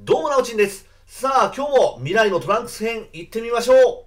どうもなおちんです。さあ、今日も未来のトランクス編行ってみましょう。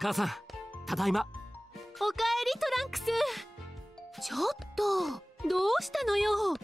母さんただいま。おかえりトランクス。ちょっとどうしたのよ。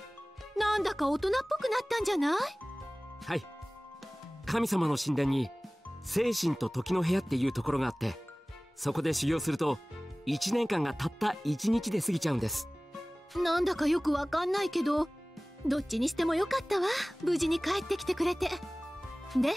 なんだか大人っぽくなったんじゃない？はい。神様の神殿に精神と時の部屋っていうところがあってそこで修行すると1年間がたった1日で過ぎちゃうんです。なんだかよくわかんないけどどっちにしてもよかったわ。無事に帰ってきてくれて。で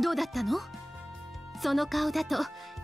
どうだったの？その顔だと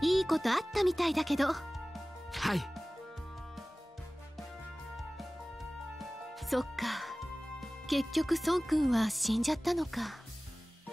いいことあったみたいだけど。はい。そっか。結局孫くんは死んじゃったのか。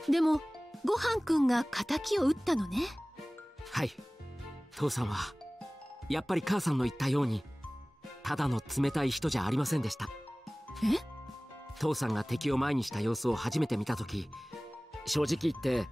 でもごはんくんが敵を撃ったのね。はい。父さんはやっぱり母さんの言ったようにただの冷たい人じゃありませんでした。え？父さんが敵を前にした様子を初めて見た時正直言って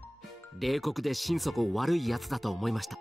冷酷で心底悪いやつだと思いました。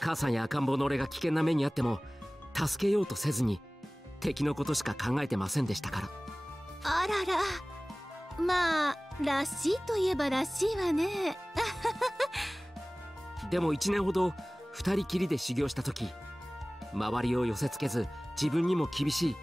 母さんや赤ん坊の俺が危険な目にあっても助けようとせずに敵のことしか考えてませんでしたから。あらら。まあらしいといえばらしいわね。でも1年ほど2人きりで修行した時周りを寄せつけず自分にも厳しい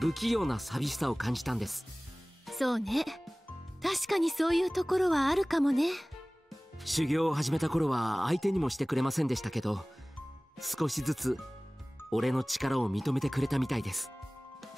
不器用な寂しさを感じたんです。そうね。確かにそういうところはあるかもね。修行を始めた頃は相手にもしてくれませんでしたけど少しずつ俺の力を認めてくれたみたいです。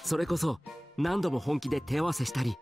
それこそ何度も本気で手合わせしたり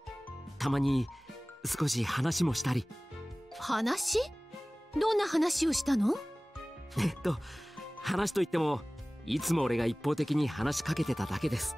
たまに少し話もしたり。話？どんな話をしたの？えっと話といってもいつも俺が一方的に話しかけてただけです。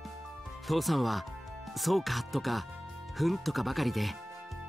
父さんは「そうか」とか「ふん」とかばかりで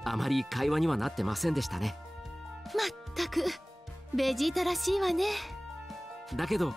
あまり会話にはなってませんでしたね。まったくベジータらしいわね。だけど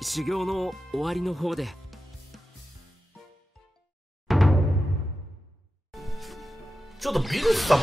修行の終わりの方でちょっとビルス様、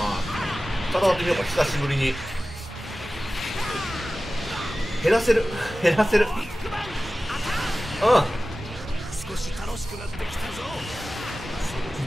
戦ってみようか、久しぶりに。減らせる、減らせる？うん。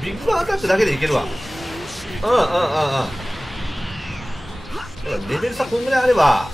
ビッグバンアタックだけでいけるわ。うんうんうんうん。レベル差こんぐらいあれば、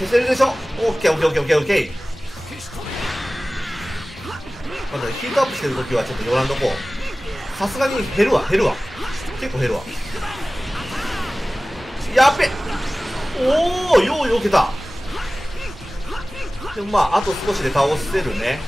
消せるでしょ？オッケーオッケーオッケーオッケーオッケー。まだヒートアップしてるときはちょっと寄らんとこう。さすがに減るわ、減るわ。結構減るわ。やっべおおようよけた。でもまあ、あと少しで倒せるね。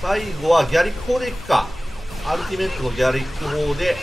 最後はギャリック砲でいくか。アルティメットのギャリック砲で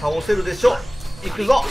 倒せるでしょ。いくぞ。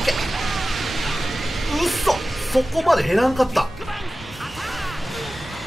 いけ。うっそそこまで減らんかった。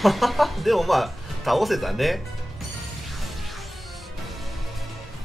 でもまあ、倒せたね。